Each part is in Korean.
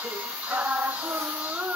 나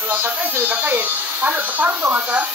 들어와, 가까이 들어, 가까이. 바로, 바로 운동할까?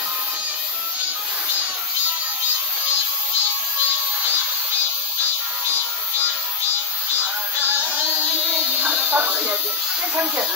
바로 들어야지. 괜찮게.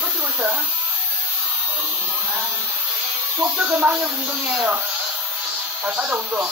버티고 있어. 독도 그 망령 운동이에요. 잘 빠져, 운동.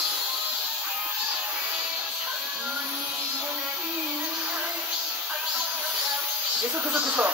でそくそくそう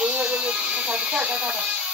有有有有，他。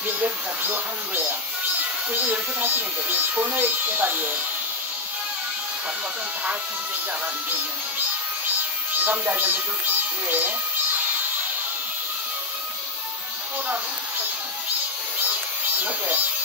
자. 연결해서 그거 하는 거예요. 그리고 돼요. 이거 돈의 개발이에요. 것은 다줄 알았는데. 감사합니다. 이제 좀, 예. 뭐라고? 이렇게.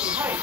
하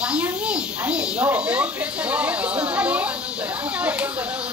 왕양님 아니 너 너, 북한이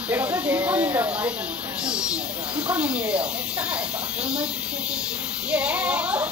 내가 그래서 육학년이라고 말했잖아 육학년이에요 예,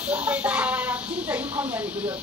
좋습니다. 진짜 6학년이 그려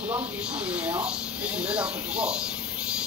초등학교 6학년이에요 그래서 넣어가지고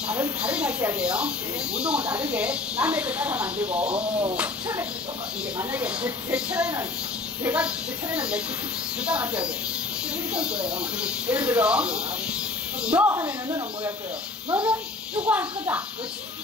다른 다르게 하셔야 돼요 운동은 다르게 남의 거 따라하면 안 되고 처음에 그- 이게 만약에 제, 제 차례는 제가 제 차례는 내 주당 하셔야 돼 이렇게 할 거예요 예를 들어 너 하면은 너는 뭐할 거예요? 너는 누구 할 거다. 그렇지.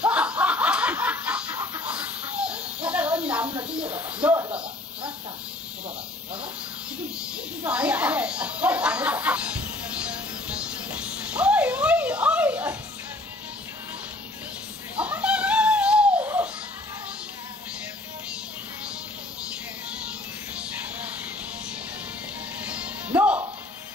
하다가 언니 아무나 들려봐봐. 너 해봐봐. 알았다. 해봐봐. 봐봐. 지금 지금 아니 아니 아니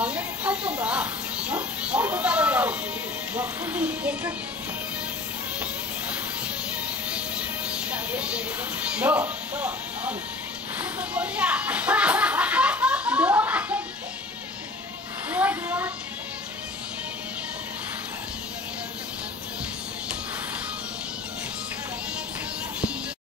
막내기 팔던가. 어? 어, 또 따라해야지. 뭐, 무슨 예스. 너